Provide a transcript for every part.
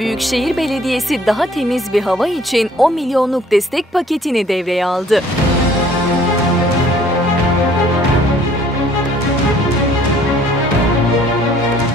Büyükşehir Belediyesi daha temiz bir hava için 10 milyonluk destek paketini devreye aldı.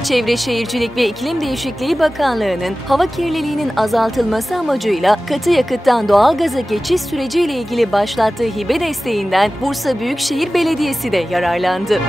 Çevre Şehircilik ve İklim Değişikliği Bakanlığı'nın hava kirliliğinin azaltılması amacıyla katı yakıttan doğal gaza geçiş süreciyle ilgili başlattığı hibe desteğinden Bursa Büyükşehir Belediyesi de yararlandı.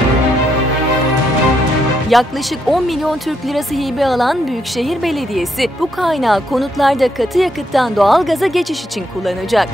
Yaklaşık 10 milyon Türk lirası hibe alan Büyükşehir Belediyesi bu kaynağı konutlarda katı yakıttan doğal gaza geçiş için kullanacak.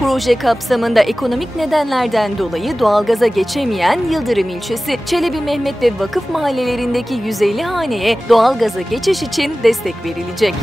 Proje kapsamında ekonomik nedenlerden dolayı doğalgaza geçemeyen Yıldırım ilçesi, Çelebi Mehmet ve Vakıf mahallelerindeki 150 haneye doğalgaza geçiş için destek verilecek.